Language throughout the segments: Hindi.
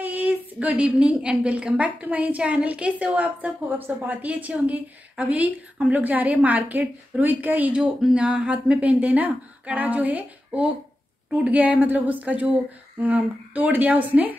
Guys good evening and welcome back to my channel कैसे हो आप सब? हो आप सब बहुत ही अच्छे होंगे। अभी हम लोग जा रहे हैं मार्केट रोहित का ये जो हाथ में पहनते हैं ना कड़ा जो है वो टूट गया है मतलब उसका जो तोड़ दिया उसने।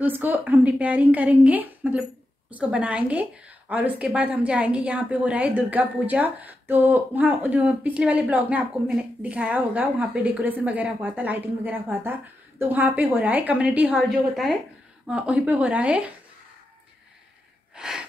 तो उसको हम रिपेयरिंग करेंगे मतलब उसको बनाएँगे। और उसके बाद हम जाएँगे यहाँ पे हो रहा है दुर्गा पूजा। तो वहाँ पिछले वाले ब्लॉग में आपको मैंने दिखाया होगा वहाँ पे डेकोरेशन वगैरह हुआ था लाइटिंग वगैरह हुआ था। तो वहाँ पे हो रहा है कम्युनिटी हॉल जो होता है वहीं पे हो रहा है।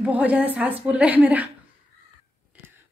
बहुत ज़्यादा सांस फूल रहा है मेरा।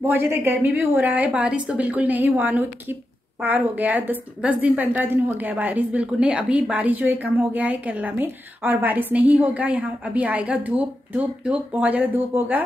बहुत ज़्यादा गर्मी भी हो रहा है, बारिश तो बिल्कुल नहीं वन वीक की पार हो गया है। दस दस दिन, पंद्रह दिन हो गया बारिश, बिल्कुल नहीं। अभी बारिश जो है कम हो गया है केरला में, और बारिश नहीं होगा, यहाँ अभी आएगा धूप धूप धूप, बहुत ज़्यादा धूप होगा।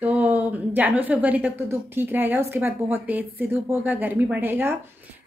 तो जनवरी, फरवरी तक तो धूप ठीक रहेगा, उसके बाद बहुत तेज़ से धूप होगा, गर्मी बढ़ेगा।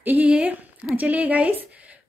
यही है। चलिए गाइस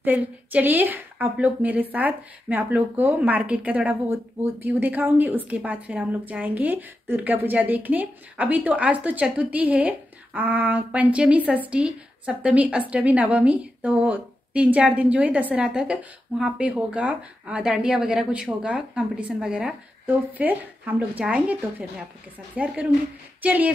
फिर चलिए आप लोग मेरे साथ, मैं आप लोग को मार्केट का थोड़ा बहुत बहुत व्यू दिखाऊँगी, उसके बाद फिर हम लोग जाएँगे दुर्गा पूजा देखने। अभी तो आज तो चतुर्थी है पंचमी, षष्ठी, सप्तमी, अष्टमी, नवमी तो तीन चार दिन जो है दशहरा तक वहाँ पे होगा दांडिया वगैरह कुछ होगा कंपटीशन वगैरह। तो फिर हम लोग जाएँगे तो फिर मैं आप लोग के साथ शेयर करूँगी। चलिए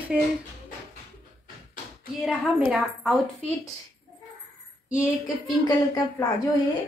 फिर, ये रहा मेरा आउटफिट ये एक पिंक कलर का प्लाजो है।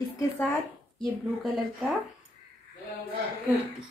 इसके साथ ये ब्लू कलर का कुर्ती।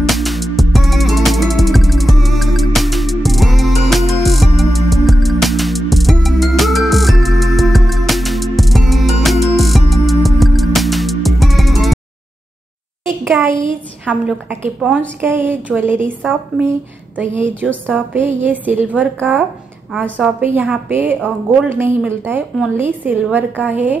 गाइज़ हम लोग आके पहुँच गए ज्वेलरी शॉप में। तो ये जो शॉप है, ये सिल्वर का शॉप है। यहाँ पे गोल्ड नहीं मिलता है ओनली सिल्वर का है।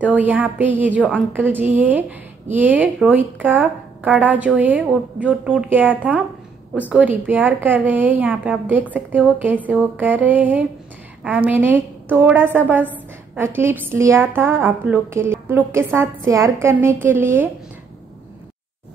तो यहाँ पे ये जो अंकल जी है, ये रोहित का कड़ा जो है, वो जो टूट गया था, उसको रिपेयर कर रहे हैं। यहाँ पे आप देख सकते हो कैसे वो कर रहे हैं। मैंने थोड़ा सा बस क्लिप्स लिया था आप लोग के लिए, आप लोग के साथ शेयर करने के लिए।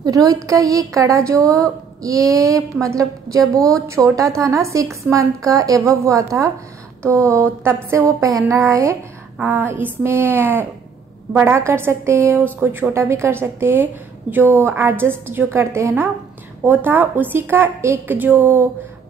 रोहित का ये कड़ा जो ये मतलब जब वो छोटा था ना सिक्स मंथ का एवव हुआ था तो तब से वो पहन रहा है। आ, इसमें बड़ा कर सकते हैं उसको छोटा भी कर सकते हैं। जो एडजस्ट जो करते हैं ना वो था उसी का एक जो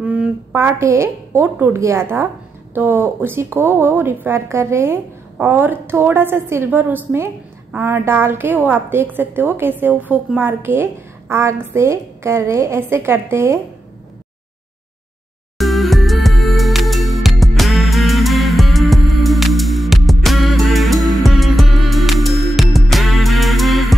पार्ट है वो टूट गया था। तो उसी को वो रिपेयर कर रहे हैं और थोड़ा सा सिल्वर उसमें डाल के वो आप देख सकते हो कैसे वो फूक मार के आग से कर रहे, ऐसे करते हैं।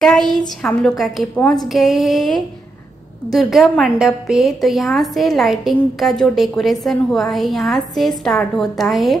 गाइज़, हम लोग आके पहुँच गए दुर्गा मंडप पे। तो यहाँ से लाइटिंग का जो डेकोरेशन हुआ है, यहाँ से स्टार्ट होता है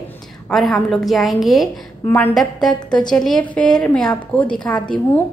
और हम लोग जाएँगे मंडप तक। तो चलिए फिर मैं आपको दिखाती हूँ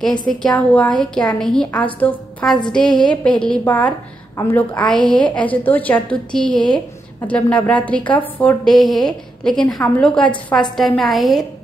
कैसे क्या हुआ है, क्या नहीं। आज तो फ़र्स्ट डे है, पहली बार हम लोग आए हैं। ऐसे तो चतुर्थी है मतलब नवरात्रि का फोर्थ डे है, लेकिन हम लोग आज फ़र्स्ट टाइम आए हाँ।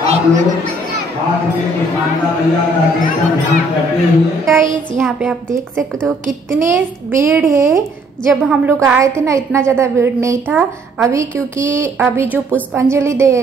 आप यहाँ पे आप देख सकते हो कितने भीड़ है। जब हम लोग आए थे ना, इतना ज़्यादा भीड़ नहीं था। अभी क्योंकि अभी जो पुष्पांजलि दे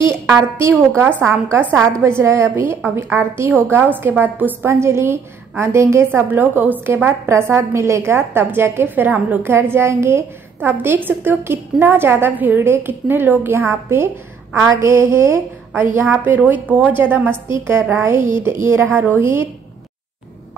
की आरती होगा, शाम का सात बज रहा है अभी। अभी आरती होगा, उसके बाद पुष्पांजलि देंगे सब लोग। उसके बाद प्रसाद मिलेगा, तब जाके फिर हम लोग घर जाएँगे। तो आप देख सकते हो कितना ज़्यादा भीड़ है, कितने लोग यहाँ पे आ गए हैं। और यहाँ पे रोहित बहुत ज़्यादा मस्ती कर रहा है। ये ये रहा रोहित।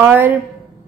और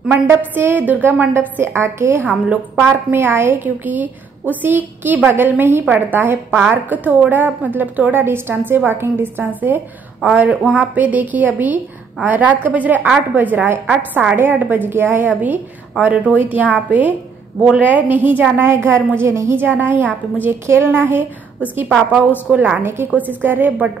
मंडप से, दुर्गा मंडप से आके हम लोग पार्क में आए क्योंकि उसी की बगल में ही पड़ता है पार्क थोड़ा मतलब थोड़ा डिस्टेंस है वॉकिंग डिस्टेंस है। और वहाँ पे देखिए अभी रात का बज रहा है, आठ बज रहा है, आठ, साढ़े आठ बज गया है अभी। और रोहित यहाँ पे बोल रहा है, नहीं जाना है घर, मुझे नहीं जाना है, यहाँ पे मुझे खेलना है। उसकी पापा उसको लाने की कोशिश कर रहे बट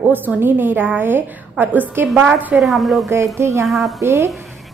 वो सुन ही नहीं रहा है। और उसके बाद फिर हम लोग गए थे यहाँ पे।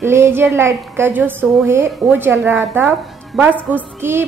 लेजर लाइट का जो शो है, वो चल रहा था। बस उसकी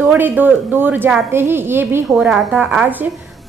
थोड़ी दूर जाते ही ये भी हो रहा था आज।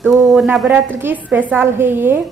तो नवरात्र की स्पेशल है ये।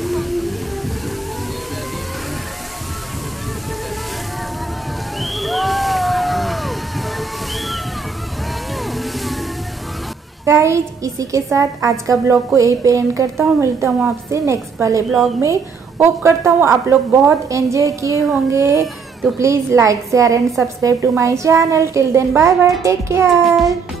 गाइज़ इसी के साथ आज का ब्लॉग को यही पे एंड करता हूँ। मिलता हूँ आपसे नेक्स्ट वाले ब्लॉग में। होप करता हूँ आप लोग बहुत एंजॉय किए होंगे। तो please like share and subscribe to my channel till then bye bye take care